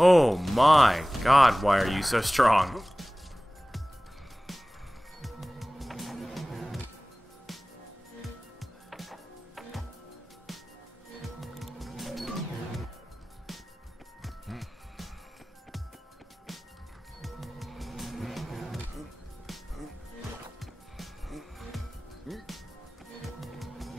Oh my god, why are you so strong?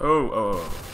Oh, oh, oh.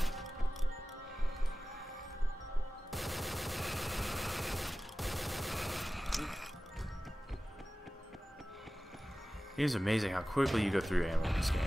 It is amazing how quickly you go through ammo in this game.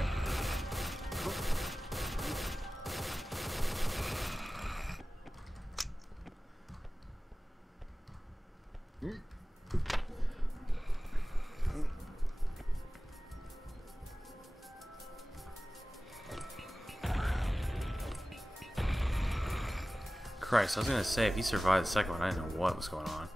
Christ, I was gonna say, if he survived the second one, I didn't know what was going on.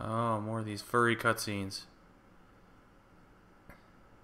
Oh, more of these furry cutscenes.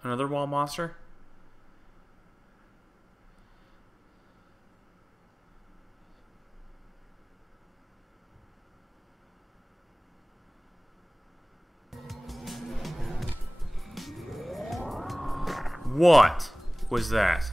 Another wall monster? What was that?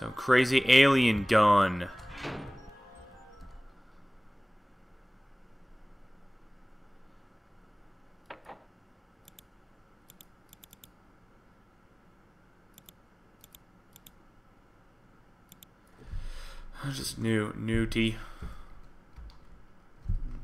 Some crazy alien gun. Just new, newty.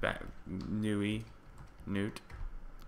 Back, newy, newt.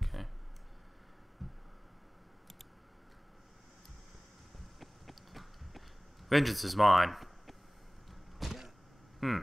Okay. Vengeance is mine. Hmm.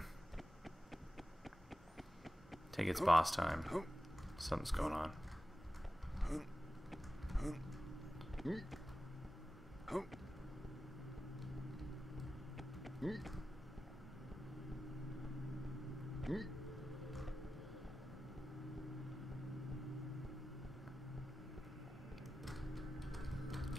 Take its boss time. Something's going on.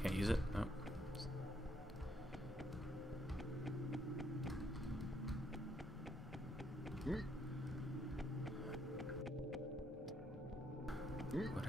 Can't use it. Nope.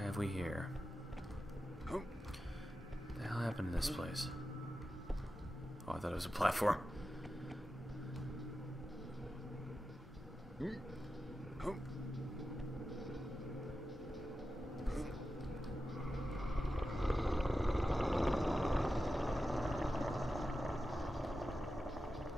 Have we here? What the hell happened to this place? Oh, I thought it was a platform. Hmm?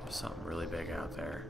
There's something really big out there.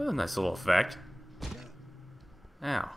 Oh, nice little effect. Ow.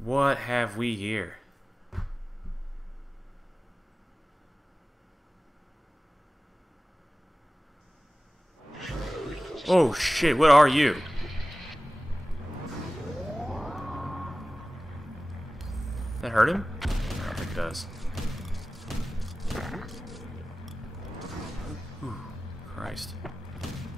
What have we here? Oh shit, what are you? That hurt him? I don't think it does. Ooh, Christ.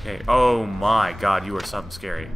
Okay, oh my god, you are something scary.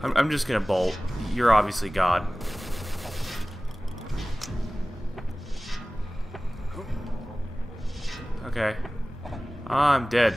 I'm, I'm just gonna bolt. You're obviously God. Okay. I'm dead.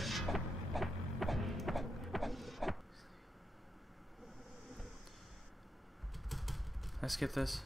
I skip this?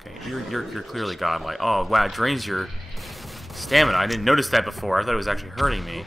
Okay, you're you're you're clearly godlike. Oh wow, it drains your stamina. I didn't notice that before. I thought it was actually hurting me.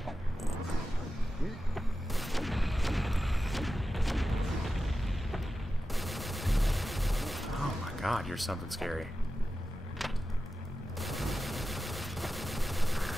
Oh my god, you're something scary.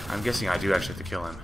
I'm guessing I do actually have to kill him.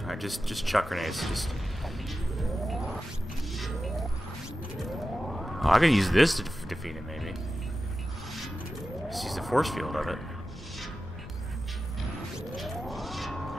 Alright, just just chuck grenades. Just. Oh, I can use this to defeat him, maybe. Just use the force field of it.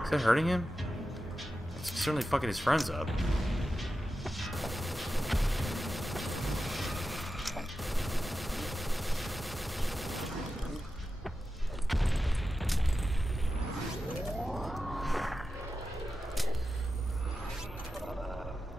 Is that hurting him? It's certainly fucking his friends up.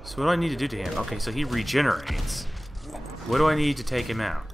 So what do I need to do to him? Okay, so he regenerates. What do I need to take him out?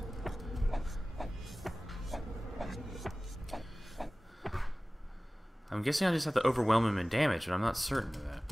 I'm guessing I just have to overwhelm him in damage, but I'm not certain of that.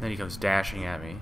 Then he comes dashing at me.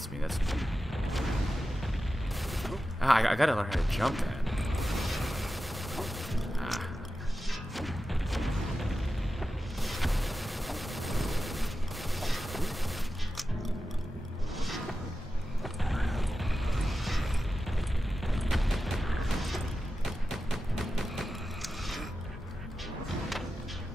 Hits me. That's. Ah, I, I gotta learn how to jump that. Ah.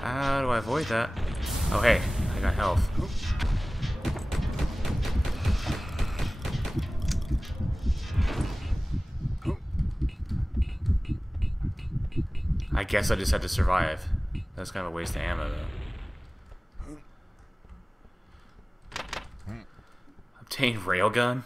How do I avoid that? Oh, hey, I got health. I guess I just had to survive. That's kind of a waste of ammo, though. Obtain railgun?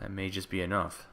That may just be enough.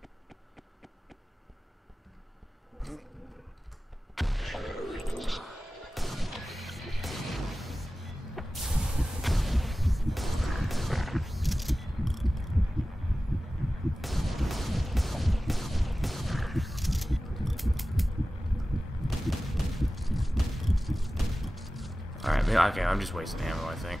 Alright, okay, I'm just wasting ammo, I think.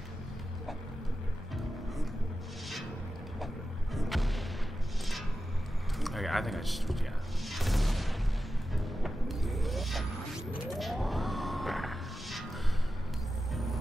Okay, I think I just, yeah.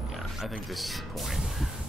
Yeah, I think this is the point.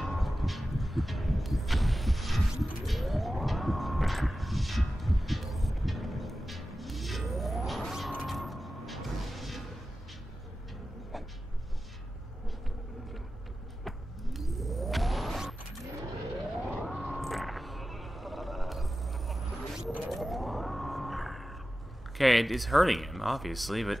Okay, it is hurting him, obviously, but...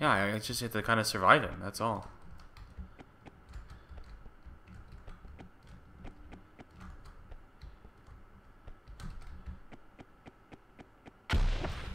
Yeah, I just have to kind of survive him, that's all.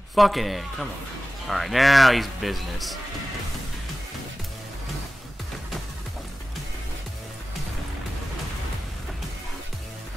Fucking A, come on. Alright, now he's business.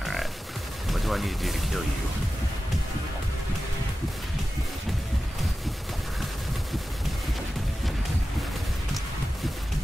Alright. What do I need to do to kill you?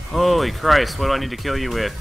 Holy Christ, what do I need to kill you with?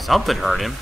Something hurt him.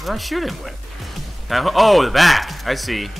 What did I shoot him with? Now, oh, the back. I see.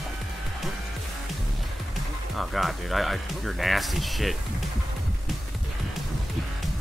Oh god, dude, I, I you're nasty shit.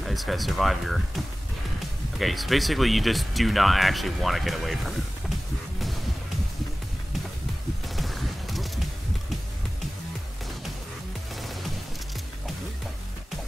I just gotta survive your. Okay, so basically, you just do not actually want to get away from him.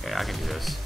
Okay, I can do this.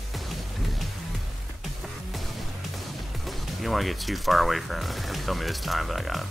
You don't want to get too far away from him. He'll kill me this time, but I got him.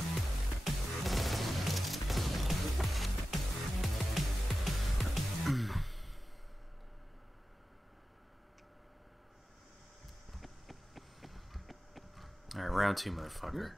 Alright, round two, motherfucker.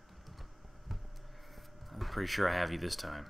I'm pretty sure I have you this time.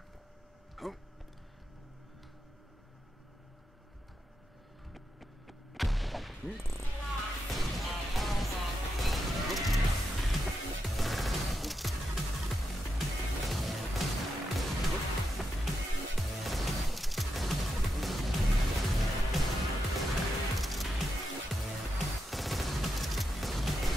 Mm-hmm.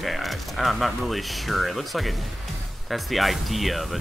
Okay, I, I'm not really sure. It looks like it. That's the idea, but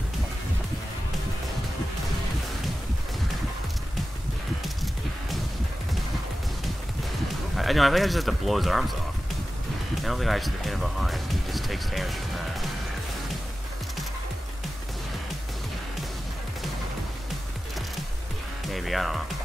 I, I know. I think I just have to blow his arms off. I don't think I should hit him behind. He just takes damage from that. Maybe I don't know.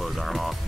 Yeah, I just his arm off.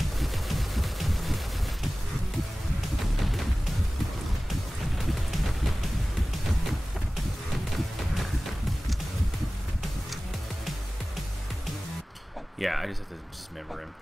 Yeah, I just have to dismember him.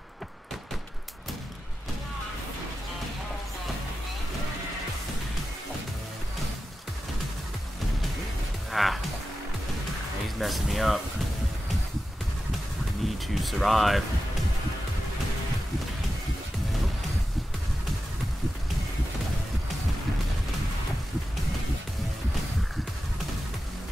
Ah. He's messing me up. I need to survive.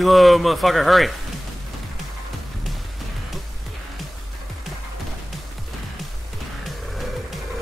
Reload, motherfucker, hurry!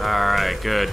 Alright, good.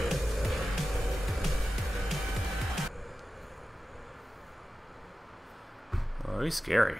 Oh, he's scary.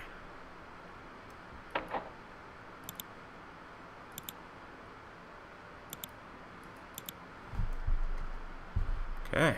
Okay.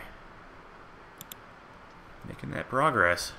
Making that progress.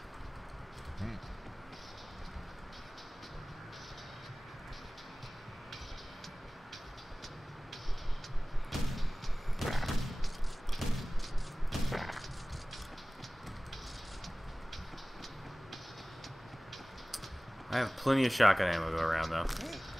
I have plenty of shotgun ammo to go around, though.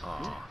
Aw.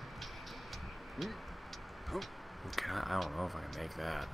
I, I don't know if I can make that.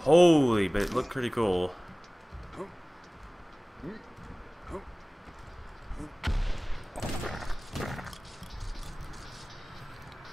Holy, but it looked pretty cool.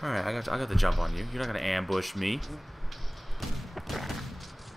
Alright, I got I got the jump on you. You're not gonna ambush me. You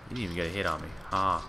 didn't even get a hit on me. Ah.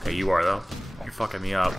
Okay, you are though. You're fucking me up.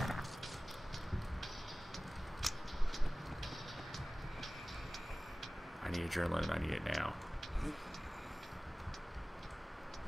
I need adrenaline. I need it now.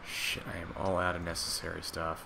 Shit, I am all out of necessary stuff.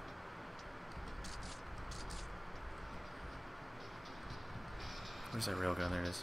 Where's that railgun? There it is.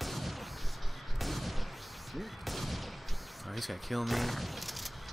Oh, he's gonna kill me.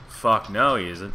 Fuck, no, he isn't.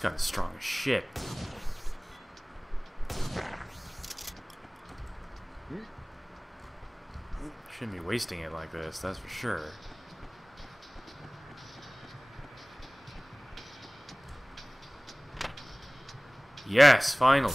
God, this gun is strong as shit. Shouldn't be wasting it like this, that's for sure. Yes, finally.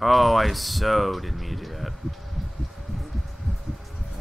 Oh, I so didn't mean to do that.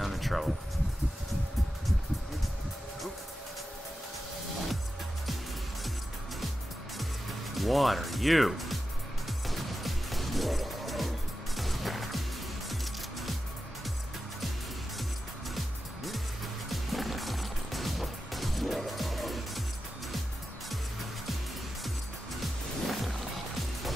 I'm in trouble. What are you?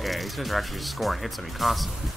Okay, these guys are actually just scoring hits on me constantly.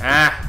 Ah!